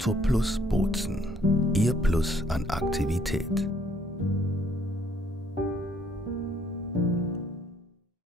Auto Plus Bozen. Ihr Plus an Aktivität.